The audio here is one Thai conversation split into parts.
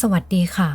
สวัสดีค่ะ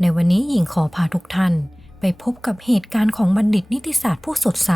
ในวันนี้หญิงขอพาทุกท่าน ไปพบกับเหตุการณ์ของบัณฑิตนิติศาสตร์ผู้สดใส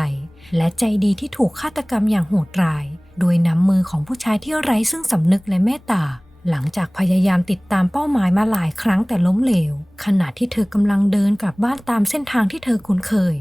และใจดีที่ถูกฆาตกรรมอย่างโหดร้าย โดยน้ำมือของผู้ชายที่ไร้ซึ่งสำนึกและเมตตา หลังจากพยายามติดตามเป้าหมายมาหลายครั้งแต่ล้มเหลว ขณะที่เธอกำลังเดินกลับบ้านตามเส้นทางที่เธอคุ้นเคย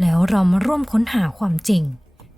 แล้วเรามาร่วมค้นหาความจริง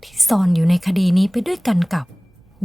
ที่ซ่อนอยู่ในคดีนี้ไปด้วยกันกับ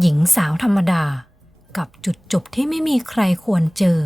หญิงสาวธรรมดา กับจุดจบที่ไม่มีใครควรเจอ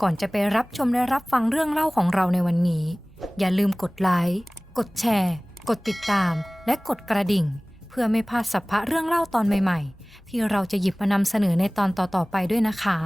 ก่อนจะไปรับชมและรับฟังเรื่องเล่าของเราในวันนี้ อย่าลืมกดไลค์กดแชร์ กดติดตาม และกดกระดิ่ง เพื่อไม่พลาดสัพพะเรื่องเล่าตอนใหม่ๆ ที่เราจะหยิบมานำเสนอในตอนต่อๆไปด้วยนะคะ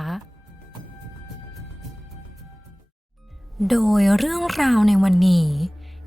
โดยเรื่องราวในวันนี้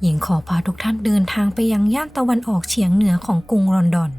หญิงขอพาทุกท่านเดินทางไปยังย่านตะวันออกเฉียงเหนือของกรุงลอนดอน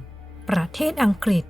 ประเทศอังกฤษ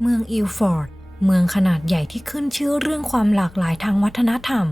เมืองอิลฟอร์ด เมืองขนาดใหญ่ที่ขึ้นชื่อเรื่องความหลากหลายทางวัฒนธรรม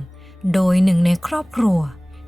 โดยหนึ่งในครอบครัว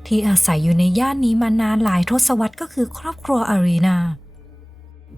ที่อาศัยอยู่ในย่านนี้มานานหลายทศวรรษก็คือครอบครัวอารีนา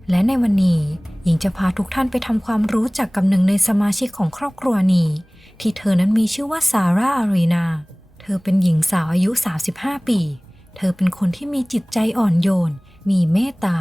และในวันนี้หญิงจะพาทุกท่านไปทำความรู้จักกับหนึ่งในสมาชิกของครอบครัวนี้ ที่เธอนั้นมีชื่อว่าซาร่าอารีนา เธอเป็นหญิงสาวอายุ 35 ปี เธอเป็นคนที่มีจิตใจอ่อนโยน มีเมตตา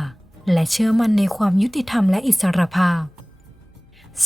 และเชื่อมั่นในความยุติธรรมและอิสรภาพ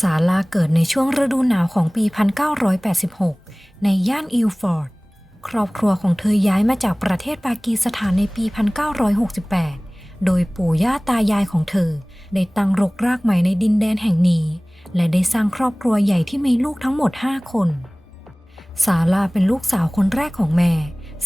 สาลาเกิดในช่วงฤดูหนาวของปี 1986 ในย่านอิลฟอร์ด ครอบครัวของเธอย้ายมาจากประเทศปากีสถานในปี 1968 โดยปู่ย่าตายายของเธอ ได้ตั้งรกรากใหม่ในดินแดนแห่งนี้ และได้สร้างครอบครัวใหญ่ที่มีลูกทั้งหมด 5 คน สาลาเป็นลูกสาวคนแรกของแม่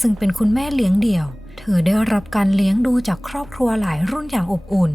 ซึ่งเป็นคุณแม่เลี้ยงเดี่ยว เธอได้รับการเลี้ยงดูจากครอบครัวหลายรุ่นอย่างอบอุ่น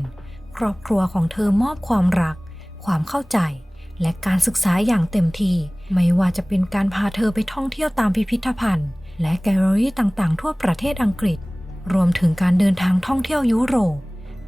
ครอบครัวของเธอมอบความรัก ความเข้าใจ และการศึกษาอย่างเต็มที่ ไม่ว่าจะเป็นการพาเธอไปท่องเที่ยวตามพิพิธภัณฑ์ และแกลเลอรี่ต่างๆ ทั่วประเทศอังกฤษ รวมถึงการเดินทางท่องเที่ยวยุโรป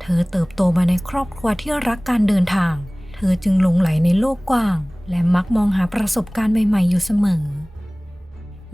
เธอเติบโตมาในครอบครัวที่รักการเดินทาง เธอจึงหลงไหลในโลกกว้าง และมักมองหาประสบการณ์ใหม่ๆ อยู่เสมอ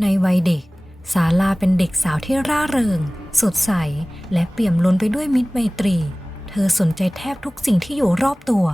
ในวัยเด็กสาลาเป็นเด็กสาวที่ร่าเริง สดใส และเปี่ยมล้นไปด้วยมิตรไมตรี เธอสนใจแทบทุกสิ่งที่อยู่รอบตัว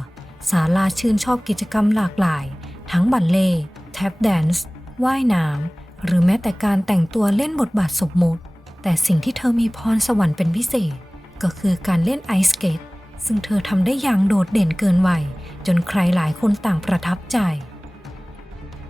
สาลาชื่นชอบกิจกรรมหลากหลาย ทั้งบัลเล่แท็บแดนซ์ว่ายน้ำ หรือแม้แต่การแต่งตัวเล่นบทบาทสมมุติ แต่สิ่งที่เธอมีพรสวรรค์เป็นพิเศษ ก็คือการเล่นไอสเกตซึ่งเธอทำได้อย่างโดดเด่นเกินวัยจนใครหลายคนต่างประทับใจ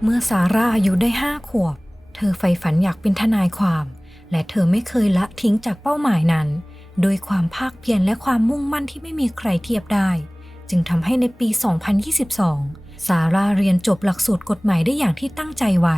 เมื่อซาร่าอายุได้5ขวบ เธอใฝ่ฝันอยากเป็นทนายความ และเธอไม่เคยละทิ้งจากเป้าหมายนั้น โดยความภาคเพียรและความมุ่งมั่นที่ไม่มีใครเทียบได้ จึงทำให้ในปี 2022 ซาร่าเรียนจบหลักสูตรกฎหมายได้อย่างที่ตั้งใจไว้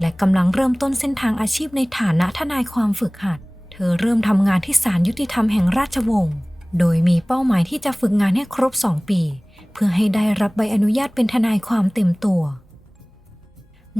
และกำลังเริ่มต้นเส้นทางอาชีพในฐานะทนายความฝึกหัด เธอเริ่มทำงานที่ศาลยุติธรรมแห่งราชวงศ์ โดยมีเป้าหมายที่จะฝึกงานให้ครบ 2 ปี เพื่อให้ได้รับใบอนุญาตเป็นทนายความเต็มตัว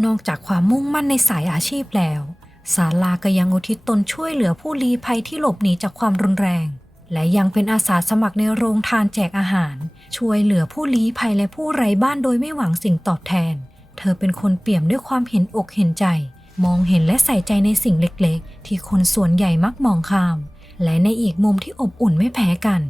นอกจากความมุ่งมั่นในสายอาชีพแล้วสาลาก็ยังอุทิศตนช่วยเหลือผู้ลี้ภัยที่หลบหนีจากความรุนแรง และยังเป็นอาสาสมัครในโรงทานแจกอาหาร ช่วยเหลือผู้ลี้ภัยและผู้ไร้บ้านโดยไม่หวังสิ่งตอบแทน เธอเป็นคนเปี่ยมด้วยความเห็นอกเห็นใจ มองเห็นและใส่ใจในสิ่งเล็กๆ ที่คนส่วนใหญ่มักมองข้าม และในอีกมุมที่อบอุ่นไม่แพ้กัน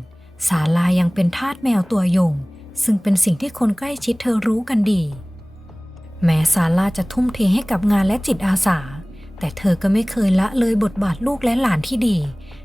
สาลายังเป็นทาสแมวตัวยง ซึ่งเป็นสิ่งที่คนใกล้ชิดเธอรู้กันดี แม้ซาราจะทุ่มเทให้กับงานและจิตอาสา แต่เธอก็ไม่เคยละเลยบทบาทลูกและหลานที่ดี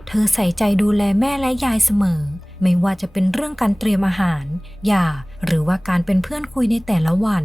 เธอใส่ใจดูแลแม่และยายเสมอ ไม่ว่าจะเป็นเรื่องการเตรียมอาหารยาหรือว่าการเป็นเพื่อนคุยในแต่ละวัน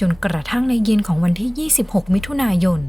จนกระทั่งในเย็นของวันที่ 26 มิถุนายน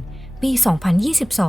ปี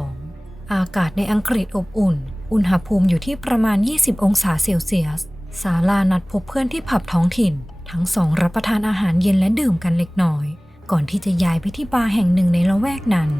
2022 อากาศในอังกฤษอบอุ่น อุณหภูมิอยู่ที่ประมาณ 20 องศาเซลเซียส สาลานัดพบเพื่อนที่ผับท้องถิ่น ทั้งสองรับประทานอาหารเย็นและดื่มกันเล็กน้อย ก่อนที่จะย้ายไปที่บาร์แห่งหนึ่งในละแวกนั้น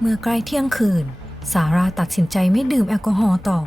เมื่อใกล้เที่ยงคืน สาราตัดสินใจไม่ดื่มแอลกอฮอล์ต่อ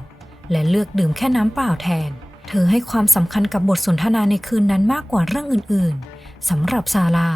และเลือกดื่มแค่น้ำเปล่าแทน เธอให้ความสำคัญกับบทสนทนาในคืนนั้นมากกว่าเรื่องอื่นๆสำหรับซาร่า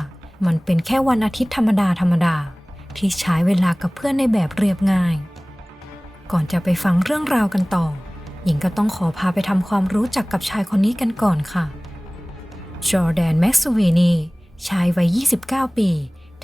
มันเป็นแค่วันอาทิตย์ธรรมดาธรรมดา ที่ใช้เวลากับเพื่อนในแบบเรียบง่าย ก่อนจะไปฟังเรื่องราวกันต่อ หญิงก็ต้องขอพาไปทำความรู้จักกับชายคนนี้กันก่อนค่ะ จอร์แดนแม็กซ์วีนีชายวัย 29 ปี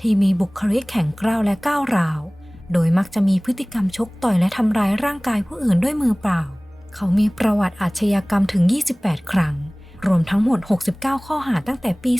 ที่มีบุคลิกแข็งกร้าวและก้าวร้าว โดยมักจะมีพฤติกรรมชกต่อยและทำร้ายร่างกายผู้อื่นด้วยมือเปล่า เขามีประวัติอาชญากรรมถึง 28 ครั้ง รวมทั้งหมด 69 ข้อหาตั้งแต่ปี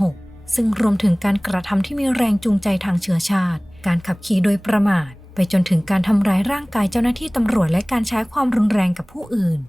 2006 ซึ่งรวมถึงการกระทำที่มีแรงจูงใจทางเชื้อชาติ การขับขี่โดยประมาท ไปจนถึงการทำร้ายร่างกายเจ้าหน้าที่ตำรวจและการใช้ความรุนแรงกับผู้อื่น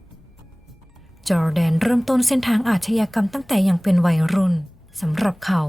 จอร์แดนเริ่มต้นเส้นทางอาชญากรรมตั้งแต่ยังเป็นวัยรุ่นสำหรับเขา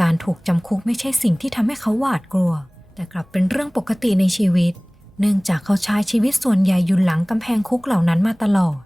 การถูกจำคุกไม่ใช่สิ่งที่ทำให้เขาหวาดกลัว แต่กลับเป็นเรื่องปกติในชีวิต เนื่องจากเขาใช้ชีวิตส่วนใหญ่อยู่หลังกำแพงคุกเหล่านั้นมาตลอด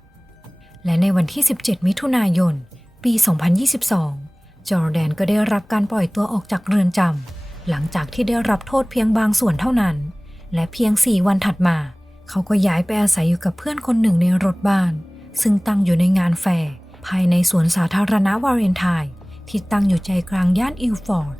และในวันที่ 17 มิถุนายน ปี 2022 จอร์แดนก็ได้รับการปล่อยตัวออกจากเรือนจำหลังจากที่ได้รับโทษเพียงบางส่วนเท่านั้น และเพียง 4 วันถัดมา เขาก็ย้ายไปอาศัยอยู่กับเพื่อนคนหนึ่งในรถบ้าน ซึ่งตั้งอยู่ในงานแฟร์ภายในสวนสาธารณะวาเลนไทน์ที่ตั้งอยู่ใจกลางย่านอิลฟอร์ด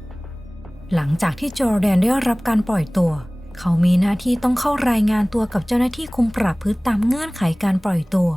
หลังจากที่จอร์แดนได้รับการปล่อยตัว เขามีหน้าที่ต้องเข้ารายงานตัวกับเจ้าหน้าที่คุมปรับพฤติตามเงื่อนไขการปล่อยตัว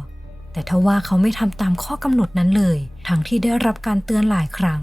แต่ทว่าเขาไม่ทำตามข้อกำหนดนั้นเลย ทั้งที่ได้รับการเตือนหลายครั้ง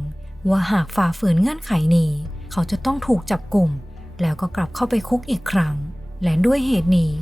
ว่าหากฝ่าฝืนเงื่อนไขนี้ เขาจะต้องถูกจับกลุ่ม แล้วก็กลับเข้าไปคุกอีกครั้ง และด้วยเหตุนี้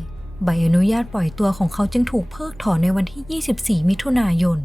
ใบอนุญาตปล่อยตัวของเขาจึงถูกเพิกถอนในวันที่ 24 มิถุนายน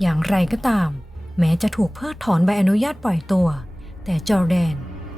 อย่างไรก็ตาม แม้จะถูกเพิกถอนใบอนุญาตปล่อยตัว แต่จอร์แดน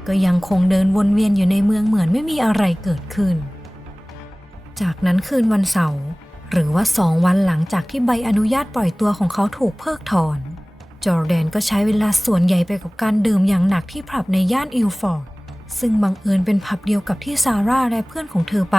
ก็ยังคงเดินวนเวียนอยู่ในเมืองเหมือนไม่มีอะไรเกิดขึ้น จากนั้นคืนวันเสาร์หรือว่าสองวันหลังจากที่ใบอนุญาตปล่อยตัวของเขาถูกเพิกถอน จอร์แดนก็ใช้เวลาส่วนใหญ่ไปกับการดื่มอย่างหนักที่ผับในย่านอิลฟอร์ด ซึ่งบังเอิญเป็นผับเดียวกับที่ซาร่าและเพื่อนของเธอไป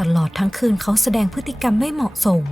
ตลอดทั้งคืนเขาแสดงพฤติกรรมไม่เหมาะสม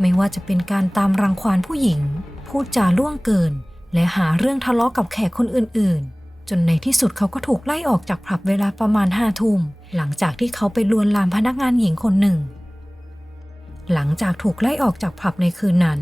ไม่ว่าจะเป็นการตามรังควานผู้หญิง พูดจาล่วงเกิน และหาเรื่องทะเลาะกับแขกคนอื่นๆ จนในที่สุดเขาก็ถูกไล่ออกจากผับเวลาประมาณห้าทุ่ม หลังจากที่เขาไปลวนลามพนักงานหญิงคนหนึ่ง หลังจากถูกไล่ออกจากผับในคืนนั้น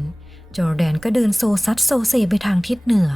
จอร์แดนก็เดินโซซัดโซเซไปทางทิศเหนือ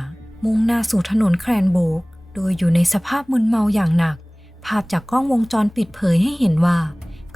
มุ่งหน้าสู่ถนนแครนโบก โดยอยู่ในสภาพมึนเมาอย่างหนัก ภาพจากกล้องวงจรปิดเผยให้เห็นว่า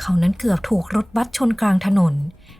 เขานั้นเกือบถูกรถบัสชนกลางถนน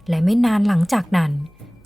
และไม่นานหลังจากนั้น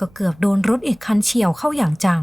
ก็เกือบโดนรถอีกคันเฉี่ยวเข้าอย่างจัง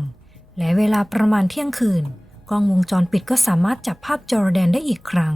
และเวลาประมาณเที่ยงคืน กล้องวงจรปิดก็สามารถจับภาพจอร์แดนได้อีกครั้ง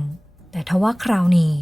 แต่ทว่าคราวนี้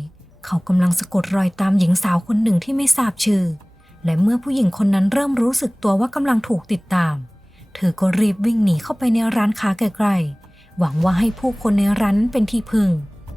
เขากำลังสะกดรอยตามหญิงสาวคนหนึ่งที่ไม่ทราบชื่อ และเมื่อผู้หญิงคนนั้นเริ่มรู้สึกตัวว่ากำลังถูกติดตาม เธอก็รีบวิ่งหนีเข้าไปในร้านค้าใกล้ๆ หวังว่าให้ผู้คนในร้านเป็นที่พึ่ง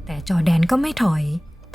แต่จอแดนก็ไม่ถอย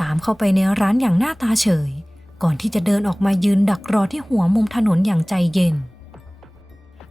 ตามเข้าไปในร้านอย่างหน้าตาเฉย ก่อนที่จะเดินออกมายืนดักรอที่หัวมุมถนนอย่างใจเย็น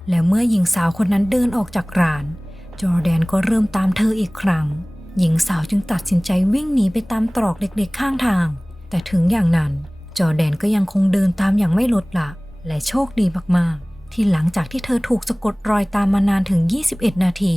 และเมื่อหญิงสาวคนนั้นเดินออกจากร้าน จอร์แดนก็เริ่มตามเธออีกครั้ง หญิงสาวจึงตัดสินใจวิ่งหนีไปตามตรอกเล็กๆข้างทาง แต่ถึงอย่างนั้น จอร์แดนก็ยังคงเดินตามอย่างไม่ลดละและโชคดีมากๆ ที่หลังจากที่เธอถูกสะกดรอยตามมานานถึง 21 นาที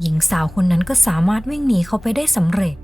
หญิงสาวคนนั้นก็สามารถวิ่งหนีเขาไปได้สำเร็จ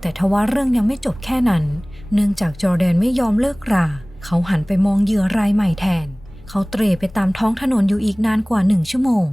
แต่ทว่าเรื่องยังไม่จบแค่นั้น เนื่องจากจอร์แดนไม่ยอมเลิกราเขาหันไปมองเหยื่อรายใหม่แทน เขาเตร่ไปตามท้องถนนอยู่อีกนานกว่าหนึ่งชั่วโมง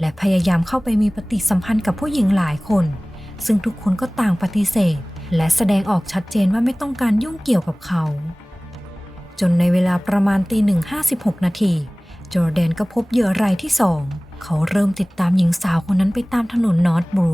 และพยายามเข้าไปมีปฏิสัมพันธ์กับผู้หญิงหลายคน ซึ่งทุกคนก็ต่างปฏิเสธ และแสดงออกชัดเจนว่าไม่ต้องการยุ่งเกี่ยวกับเขา จนในเวลาประมาณตีหนึ่งห้าสิบหกนาทีจอร์แดนก็พบเหยื่อรายที่สองเขาเริ่มติดตามหญิงสาวคนนั้นไปตามถนนนอร์ทบรู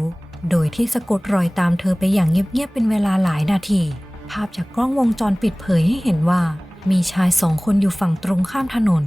โดยที่สะกดรอยตามเธอไปอย่างเงียบๆเป็นเวลาหลายนาที ภาพจากกล้องวงจรปิดเผยให้เห็นว่า มีชายสองคนอยู่ฝั่งตรงข้ามถนน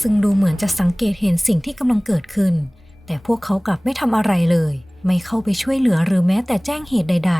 ซึ่งดูเหมือนจะสังเกตเห็นสิ่งที่กำลังเกิดขึ้น แต่พวกเขากลับไม่ทำอะไรเลย ไม่เข้าไปช่วยเหลือหรือแม้แต่แจ้งเหตุใด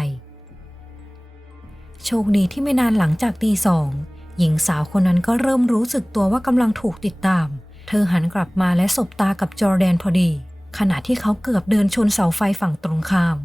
ๆ โชคดีที่ไม่นานหลังจากตีสองหญิงสาวคนนั้นก็เริ่มรู้สึกตัวว่ากำลังถูกติดตาม เธอหันกลับมาและสบตากับจอร์แดนพอดี ขณะที่เขาเกือบเดินชนเสาไฟฝั่งตรงข้าม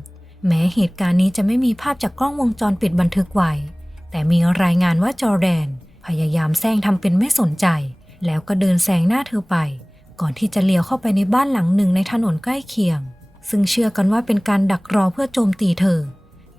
แม้เหตุการณ์นี้จะไม่มีภาพจากกล้องวงจรปิดบันทึกไว้ แต่มีรายงานว่าจอร์แดน พยายามแซงทำเป็นไม่สนใจ แล้วก็เดินแซงหน้าเธอไป ก่อนที่จะเลี้ยวเข้าไปในบ้านหลังหนึ่งในถนนใกล้เคียง ซึ่งเชื่อกันว่าเป็นการดักรอเพื่อโจมตีเธอ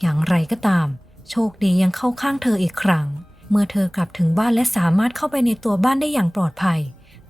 อย่างไรก็ตาม โชคดียังเข้าข้างเธออีกครั้ง เมื่อเธอกลับถึงบ้านและสามารถเข้าไปในตัวบ้านได้อย่างปลอดภัย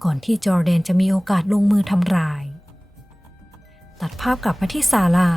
ก่อนที่จอร์แดนจะมีโอกาสลงมือทำร้าย ตัดภาพกลับมาที่ซาลา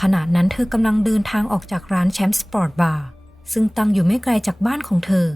ขณะนั้นเธอกำลังเดินทางออกจากร้านแชมป์สปอร์ตบาร์ซึ่งตั้งอยู่ไม่ไกลจากบ้านของเธอ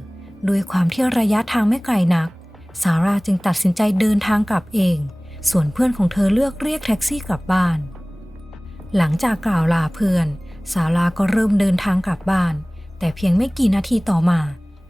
ด้วยความที่ระยะทางไม่ไกลนัก ซาร่าจึงตัดสินใจเดินทางกลับเอง ส่วนเพื่อนของเธอเลือกเรียกแท็กซี่กลับบ้าน หลังจากกล่าวลาเพื่อนซาร่าก็เริ่มเดินทางกลับบ้าน แต่เพียงไม่กี่นาทีต่อมา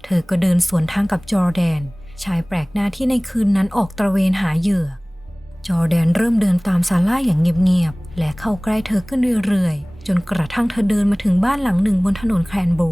เธอก็เดินสวนทางกับจอร์แดน ชายแปลกหน้าที่ในคืนนั้นออกตระเวนหาเหยื่อ จอร์แดนเริ่มเดินตามซาร่าอย่างเงียบๆและเข้าใกล้เธอขึ้นเรื่อยๆ จนกระทั่งเธอเดินมาถึงบ้านหลังหนึ่งบนถนนแคลนบู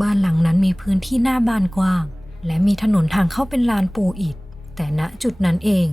บ้านหลังนั้นมีพื้นที่หน้าบ้านกว้าง และมีถนนทางเข้าเป็นลานปูอิฐ แต่ณจุดนั้นเอง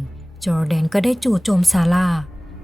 จอร์แดนก็ได้จู่โจมซาร่า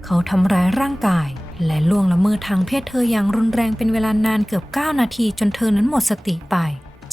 เขาทำร้ายร่างกาย และล่วงละเมิดทางเพศเธออย่างรุนแรงเป็นเวลานานเกือบ 9 นาทีจนเธอนั้นหมดสติไป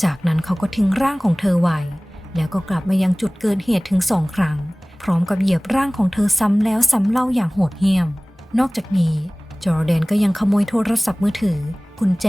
จากนั้นเขาก็ทิ้งร่างของเธอไว้ แล้วก็กลับมายังจุดเกิดเหตุถึงสองครั้ง พร้อมกับเหยียบร่างของเธอซ้ำแล้วซ้ำเล่าอย่างโหดเหี้ยม นอกจากนี้จอร์แดนก็ยังขโมยโทรศัพท์มือถือ กุญแจ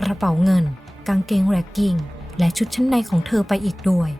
กระเป๋าเงิน กางเกงแร็กกิ้ง และชุดชั้นในของเธอไปอีกด้วย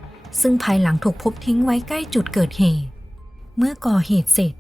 ซึ่งภายหลังถูกพบทิ้งไว้ใกล้จุดเกิดเหตุ เมื่อก่อเหตุเสร็จ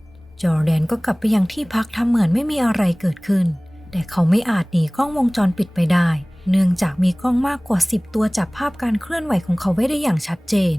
จอร์แดนก็กลับไปยังที่พักทำเหมือนไม่มีอะไรเกิดขึ้น แต่เขาไม่อาจหนีกล้องวงจรปิดไปได้ เนื่องจากมีกล้องมากกว่า 10 ตัวจับภาพการเคลื่อนไหวของเขาไว้ได้อย่างชัดเจน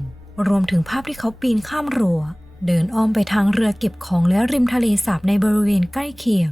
รวมถึงภาพที่เขาปีนข้ามรั้วเดินอ้อมไปทางเรือเก็บของและริมทะเลสาบในบริเวณใกล้เคียง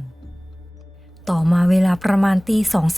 ต่อมาเวลาประมาณตี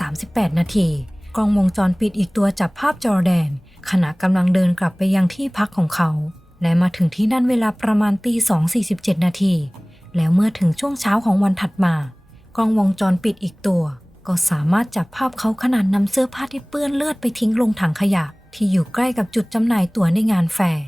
2.38 นาที กล้องวงจรปิดอีกตัวจับภาพจอร์แดน ขณะกำลังเดินกลับไปยังที่พักของเขา และมาถึงที่นั่นเวลาประมาณตี2.47นาที แล้วเมื่อถึงช่วงเช้าของวันถัดมา กล้องวงจรปิดอีกตัว ก็สามารถจับภาพเขาขนาดนำเสื้อผ้าที่เปื้อนเลือดไปทิ้งลงถังขยะ ที่อยู่ใกล้กับจุดจำหน่ายตั๋วในงานแฟร์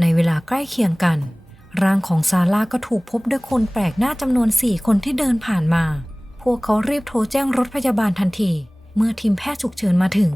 ในเวลาใกล้เคียงกัน ร่างของซาร่าก็ถูกพบด้วยคนแปลกหน้าจำนวน4คนที่เดินผ่านมา พวกเขารีบโทรแจ้งรถพยาบาลทันที เมื่อทีมแพทย์ฉุกเฉินมาถึง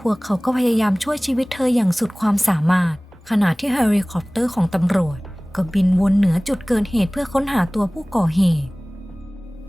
พวกเขาก็พยายามช่วยชีวิตเธออย่างสุดความสามารถ ขณะที่เฮลิคอปเตอร์ของตำรวจ ก็บินวนเหนือจุดเกิดเหตุเพื่อค้นหาตัวผู้ก่อเหตุ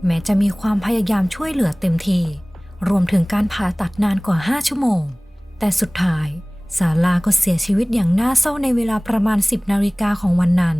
แม้จะมีความพยายามช่วยเหลือเต็มทีรวมถึงการผ่าตัดนานกว่า 5 ชั่วโมง แต่สุดท้ายซาร่าก็เสียชีวิตอย่างน่าเศร้าในเวลาประมาณ 10 นาฬิกาของวันนั้น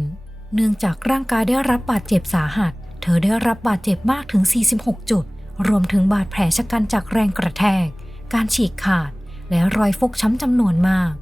เนื่องจากร่างกายได้รับบาดเจ็บสาหัส เธอได้รับบาดเจ็บมากถึง 46 จุด รวมถึงบาดแผลชะกันจากแรงกระแทก การฉีกขาด และรอยฟกช้ำจำนวนมาก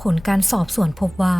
ผลการสอบสวนพบว่า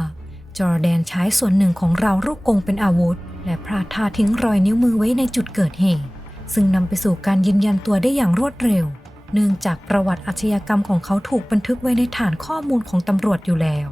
จอร์แดนใช้ส่วนหนึ่งของเราวลูกกงเป็นอาวุธ และพลาดท่าทิ้งรอยนิ้วมือไว้ในจุดเกิดเหตุ ซึ่งนำไปสู่การยืนยันตัวได้อย่างรวดเร็ว เนื่องจากประวัติอาชญากรรมของเขาถูกบันทึกไว้ในฐานข้อมูลของตำรวจอยู่แล้ว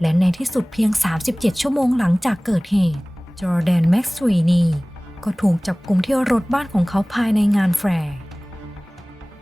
และในที่สุดเพียง 37 ชั่วโมงหลังจากเกิดเหตุจอร์แดนแม็กซ์วีนี ก็ถูกจับกลุ่มที่รถบ้านของเขาภายในงานแฟร์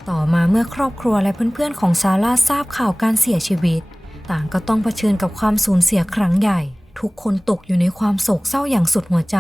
ต่อมาเมื่อครอบครัวและเพื่อนๆของซาร่าทราบข่าวการเสียชีวิต ต่างก็ต้องเผชิญกับความสูญเสียครั้งใหญ่ ทุกคนตกอยู่ในความโศกเศร้าอย่างสุดหัวใจ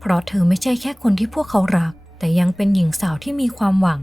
เพราะเธอไม่ใช่แค่คนที่พวกเขารัก แต่ยังเป็นหญิงสาวที่มีความหวัง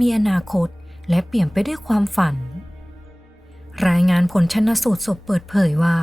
มีอนาคต และเปลี่ยมไปด้วยความฝัน รายงานผลชนสูตรศพเปิดเผยว่า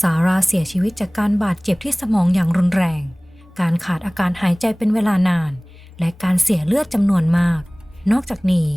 ซาร่าเสียชีวิตจากการบาดเจ็บที่สมองอย่างรุนแรง การขาดอาการหายใจเป็นเวลานาน และการเสียเลือดจำนวนมาก นอกจากนี้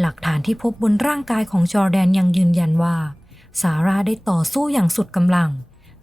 หลักฐานที่พบบนร่างกายของจอร์แดนยังยืนยันว่า ซาร่าได้ต่อสู้อย่างสุดกำลัง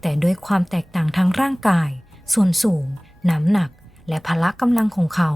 แต่ด้วยความแตกต่างทางร่างกาย ส่วนสูง น้ำหนัก และพละกำลังของเขา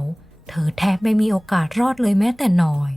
เธอแทบไม่มีโอกาสรอดเลยแม้แต่น้อย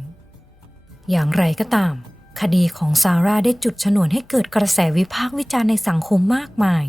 อย่างไรก็ตาม คดีของซาร่าได้จุดชนวนให้เกิดกระแสวิพากษ์วิจารณ์ในสังคมมากมาย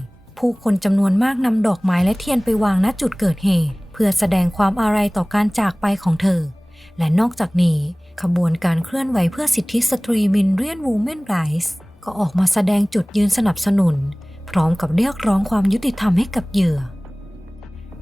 ผู้คนจำนวนมากนำดอกไม้และเทียนไปวางณจุดเกิดเหตุ เพื่อแสดงความอาลัยต่อการจากไปของเธอ และนอกจากนี้ ขบวนการเคลื่อนไหวเพื่อสิทธิสตรีมินเรียนวูแมนไรส์ก็ออกมาแสดงจุดยืนสนับสนุน พร้อมกับเรียกร้องความยุติธรรมให้กับเหยื่อ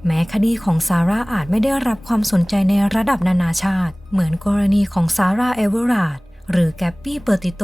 แม้คดีของซาร่าอาจไม่ได้รับความสนใจในระดับนานาชาติ เหมือนกรณีของซาร่าเอเวอราดหรือแกปปี้เปอร์ติโต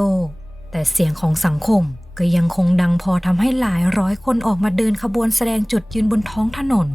แต่เสียงของสังคม ก็ยังคงดังพอทำให้หลายร้อยคนออกมาเดินขบวนแสดงจุดยืนบนท้องถนน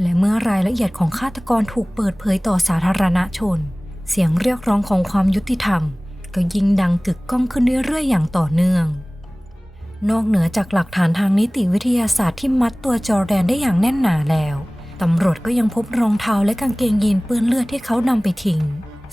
และเมื่อรายละเอียดของฆาตกรถูกเปิดเผยต่อสาธารณชน เสียงเรียกร้องของความยุติธรรม ก็ยิ่งดังกึกก้องขึ้นเรื่อยๆอย่างต่อเนื่อง นอกเหนือจากหลักฐานทางนิติวิทยาศาสตร์ที่มัดตัวจอร์แดนได้อย่างแน่นหนาแล้วตำรวจก็ยังพบรองเท้าและกางเกงยีนเปื้อนเลือดที่เขานำไปทิ้ง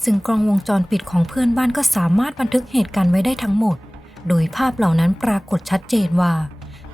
ซึ่งกล้องวงจรปิดของเพื่อนบ้านก็สามารถบันทึกเหตุการณ์ไว้ได้ทั้งหมด โดยภาพเหล่านั้นปรากฏชัดเจนว่า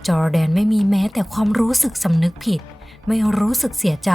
จอร์แดนไม่มีแม้แต่ความรู้สึกสำนึกผิด ไม่รู้สึกเสียใจ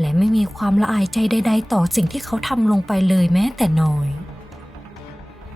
และไม่มีความละอายใจใด ๆ ต่อสิ่งที่เขาทำลงไปเลยแม้แต่น้อย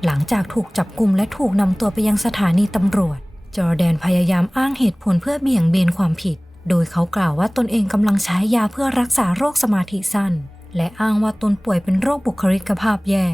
หลังจากถูกจับกลุ่มและถูกนำตัวไปยังสถานีตำรวจ จอร์แดนพยายามอ้างเหตุผลเพื่อเบี่ยงเบนความผิด โดยเขากล่าวว่าตนเองกำลังใช้ยาเพื่อรักษาโรคสมาธิสั้น และอ้างว่าตนป่วยเป็นโรคบุคลิกภาพแย่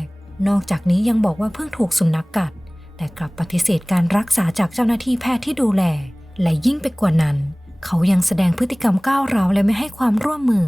นอกจากนี้ยังบอกว่าเพิ่งถูกสุนัขกกัด แต่กลับปฏิเสธการรักษาจากเจ้าหน้าที่แพทย์ที่ดูแล และยิ่งไปกว่านั้น เขายังแสดงพฤติกรรมก้าวร้าวและไม่ให้ความร่วมมือ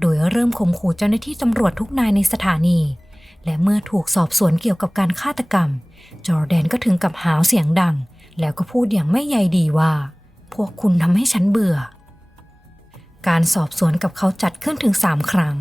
โดยเริ่มข่มขู่เจ้าหน้าที่ตำรวจทุกนายในสถานี และเมื่อถูกสอบสวนเกี่ยวกับการฆาตกรรม จอร์แดนก็ถึงกับหาวเสียงดัง แล้วก็พูดอย่างไม่ใยดีว่า พวกคุณทำให้ฉันเบื่อ การสอบสวนกับเขาจัดขึ้นถึง3ครั้ง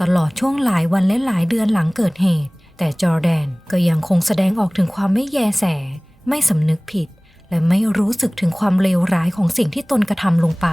ตลอดช่วงหลายวันและหลายเดือนหลังเกิดเหตุ แต่จอร์แดนก็ยังคงแสดงออกถึงความไม่แยแส ไม่สำนึกผิด และไม่รู้สึกถึงความเลวร้ายของสิ่งที่ตนกระทำลงไป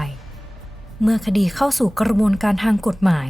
เมื่อคดีเข้าสู่กระบวนการทางกฎหมาย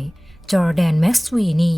จอร์แดนแม็กซ์วีนี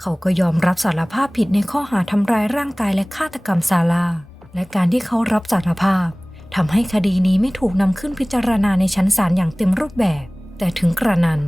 เขาก็ยอมรับสารภาพผิดในข้อหาทำร้ายร่างกายและฆาตกรรมซาร่าและการที่เขารับสารภาพทำให้คดีนี้ไม่ถูกนำขึ้นพิจารณาในชั้นศาลอย่างเต็มรูปแบบ แต่ถึงกระนั้น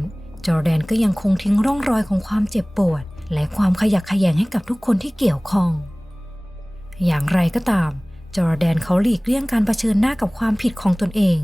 จอร์แดนก็ยังคงทิ้งร่องรอยของความเจ็บปวด และความขยักขยงให้กับทุกคนที่เกี่ยวข้อง อย่างไรก็ตาม จอร์แดนเขาหลีกเลี่ยงการรเผชิญหน้ากับความผิดของตนเอง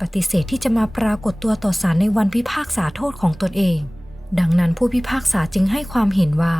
ปฏิเสธที่จะมาปรากฏตัวต่อศาลในวันพิพากษาโทษของตนเอง ดังนั้นผู้พิพากษาจึงให้ความเห็นว่า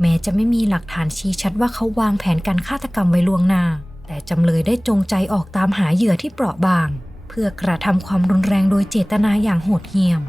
แม้จะไม่มีหลักฐานชี้ชัดว่าเขาวางแผนการฆาตกรรมไว้ล่วงหน้า แต่จำเลยได้จงใจออกตามหาเหยื่อที่เปราะบาง เพื่อกระทำความรุนแรงโดยเจตนาอย่างโหดเหี้ยม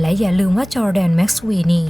และอย่าลืมว่าจอร์แดนแม็กซ์วีนี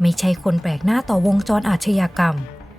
ไม่ใช่คนแปลกหน้าต่อวงจรอาชญากรรม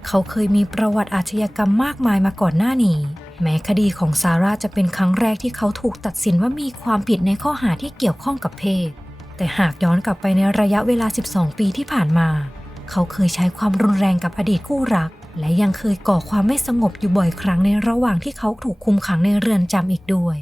เขาเคยมีประวัติอาชญากรรมมากมายมาก่อนหน้านี้ แม้คดีของซาร่าจะเป็นครั้งแรกที่เขาถูกตัดสินว่ามีความผิดในข้อหาที่เกี่ยวข้องกับเพศ แต่หากย้อนกลับไปในระยะเวลา 12 ปีที่ผ่านมา เขาเคยใช้ความรุนแรงกับอดีตคู่รัก และยังเคยก่อความไม่สงบอยู่บ่อยครั้งในระหว่างที่เขาถูกคุมขังในเรือนจำอีกด้วย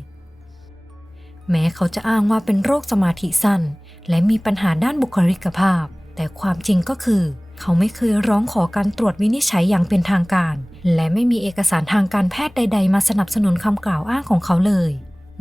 แม้เขาจะอ้างว่าเป็นโรคสมาธิสั้น และมีปัญหาด้านบุคลิกภาพ แต่ความจริงก็คือ เขาไม่เคยร้องขอการตรวจวินิจฉัยอย่างเป็นทางการ และไม่มีเอกสารทางการแพทย์ใด ๆ มาสนับสนุนคำกล่าวอ้างของเขาเลย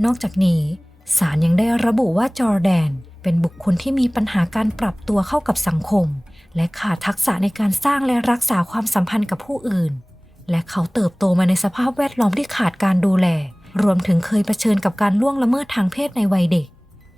นอกจากนี้ศาลยังได้ระบุว่าจอร์แดน เป็นบุคคลที่มีปัญหาการปรับตัวเข้ากับสังคม และขาดทักษะในการสร้างและรักษาความสัมพันธ์กับผู้อื่น และเขาเติบโตมาในสภาพแวดล้อมที่ขาดการดูแล รวมถึงเคยเผชิญกับการล่วงละเมิดทางเพศในวัยเด็ก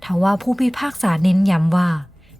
ทว่าผู้พิพากษาเน้นย้ำว่า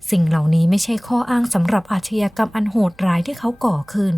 สิ่งเหล่านี้ไม่ใช่ข้ออ้างสำหรับอาชญากรรมอันโหดร้ายที่เขาก่อขึ้น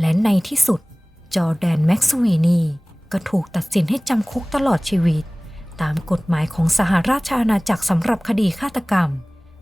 และในที่สุด จอแดนแม็กซ์วีนีก็ถูกตัดสินให้จำคุกตลอดชีวิต ตามกฎหมายของสหราชอาณาจักรสำหรับคดีฆาตกรรม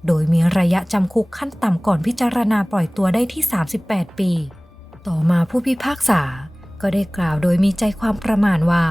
โดยมีระยะจำคุกขั้นต่ำก่อนพิจารณาปล่อยตัวได้ที่ 38 ปี ต่อมาผู้พิพากษาก็ได้กล่าวโดยมีใจความประมาณว่า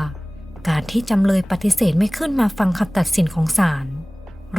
การที่จำเลยปฏิเสธไม่ขึ้นมาฟังคำตัดสินของศาล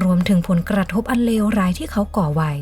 รวมถึงผลกระทบอันเลวร้ายที่เขาก่อไว้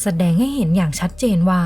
แสดงให้เห็นอย่างชัดเจนว่า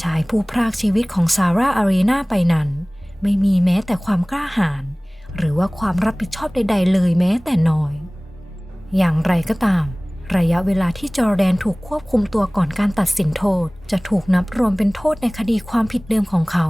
ชายผู้พรากชีวิตของซาร่าอารีนาไปนั้น ไม่มีแม้แต่ความกล้าหาญหรือว่าความรับผิดชอบใด ๆ เลยแม้แต่น้อย อย่างไรก็ตาม ระยะเวลาที่จอร์แดนถูกควบคุมตัวก่อนการตัดสินโทษ จะถูกนับรวมเป็นโทษในคดีความผิดเดิมของเขา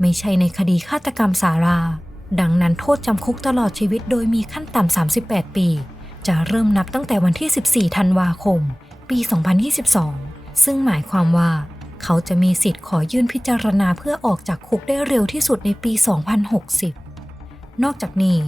ไม่ใช่ในคดีฆาตกรรมซาร่าดังนั้นโทษจำคุกตลอดชีวิตโดยมีขั้นต่ำ 38 ปี จะเริ่มนับตั้งแต่วันที่ 14 ธันวาคม ปี 2022 ซึ่งหมายความว่า เขาจะมีสิทธิ์ขอยื่นพิจารณาเพื่อออกจากคุกได้เร็วที่สุดในปี 2060 นอกจากนี้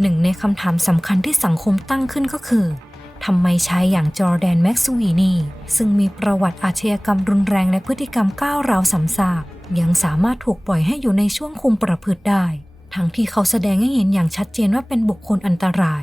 หนึ่งในคำถามสำคัญที่สังคมตั้งขึ้นก็คือทำไมชายอย่างจอร์แดนแม็กซ์วีนีซึ่งมีประวัติอาชญากรรมรุนแรงและพฤติกรรมก้าวร้าวสำซากยังสามารถถูกปล่อยให้อยู่ในช่วงคุมประพฤติได้ ทั้งที่เขาแสดงให้เห็นอย่างชัดเจนว่าเป็นบุคคลอันตราย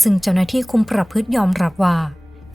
ซึ่งเจ้าหน้าที่คุมประพฤติยอมรับว่า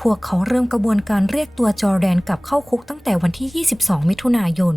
พวกเขาเริ่มกระบวนการเรียกตัวจอร์แดนกลับเข้าคุกตั้งแต่วันที่ 22 มิถุนายน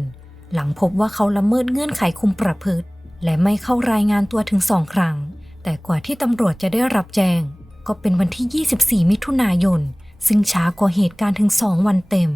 หลังพบว่าเขาละเมิดเงื่อนไขคุมประพฤติ และไม่เข้ารายงานตัวถึงสองครั้ง แต่กว่าที่ตำรวจจะได้รับแจ้ง ก็เป็นวันที่ 24 มิถุนายน ซึ่งช้ากว่าเหตุการณ์ถึง2วันเต็ม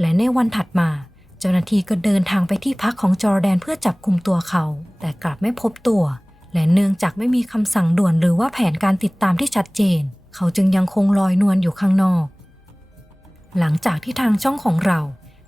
และในวันถัดมาเจ้าหน้าที่ก็เดินทางไปที่พักของจอร์แดนเพื่อจับกลุ่มตัวเขา แต่กลับไม่พบตัว และเนื่องจากไม่มีคำสั่งด่วนหรือว่าแผนการติดตามที่ชัดเจน เขาจึงยังคงลอยนวลอยู่ข้างนอก หลังจากที่ทางช่องของเรา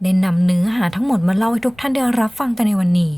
ได้นำเนื้อหาทั้งหมดมาเล่าให้ทุกท่านได้รับฟังกันในวันนี้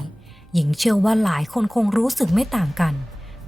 หญิงเชื่อว่าหลายคนคงรู้สึกไม่ต่างกัน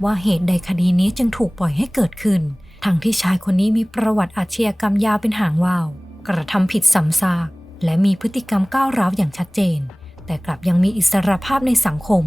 ว่าเหตุใดคดีนี้จึงถูกปล่อยให้เกิดขึ้น ทั้งที่ชายคนนี้มีประวัติอาชญากรรมยาวเป็นหางว่าว กระทำผิดซ้ำซากและมีพฤติกรรมก้าวร้าวอย่างชัดเจน แต่กลับยังมีอิสรภาพในสังคม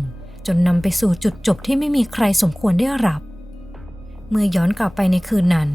จนนำไปสู่จุดจบที่ไม่มีใครสมควรได้รับ เมื่อย้อนกลับไปในคืนนั้น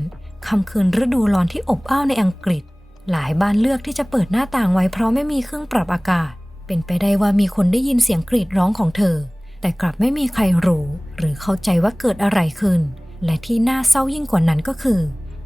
ค่ำคืนฤดูร้อนที่อบอ้าวในอังกฤษ หลายบ้านเลือกที่จะเปิดหน้าต่างไว้เพราะไม่มีเครื่องปรับอากาศ เป็นไปได้ว่ามีคนได้ยินเสียงกรีดร้องของเธอ แต่กลับไม่มีใครรู้ หรือเข้าใจว่าเกิดอะไรขึ้น และที่น่าเศร้ายิ่งกว่านั้นก็คือ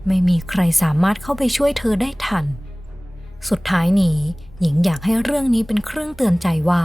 ไม่มีใครสามารถเข้าไปช่วยเธอได้ทัน สุดท้ายนี้ หญิงอยากให้เรื่องนี้เป็นเครื่องเตือนใจว่า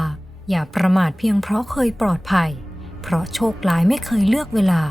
อย่าประมาทเพียงเพราะเคยปลอดภัย เพราะโชคร้ายไม่เคยเลือกเวลา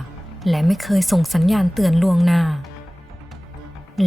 และไม่เคยส่งสัญญาณเตือนล่วงหน้า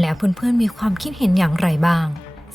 แล้วเพื่อนๆมีความคิดเห็นอย่างไรบ้าง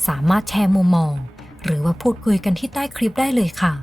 สามารถแชร์มุมมอง หรือว่าพูดคุยกันที่ใต้คลิปได้เลยค่ะ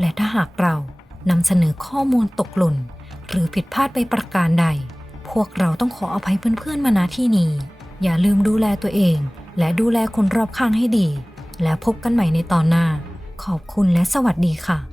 และถ้าหากเรานำเสนอข้อมูลตกหล่น หรือผิดพลาดไปประการใด พวกเราต้องขออภัยเพื่อนๆมาณที่นี้ อย่าลืมดูแลตัวเอง และดูแลคนรอบข้างให้ดี แล้วพบกันใหม่ในตอนหน้า ขอบคุณและสวัสดีค่ะ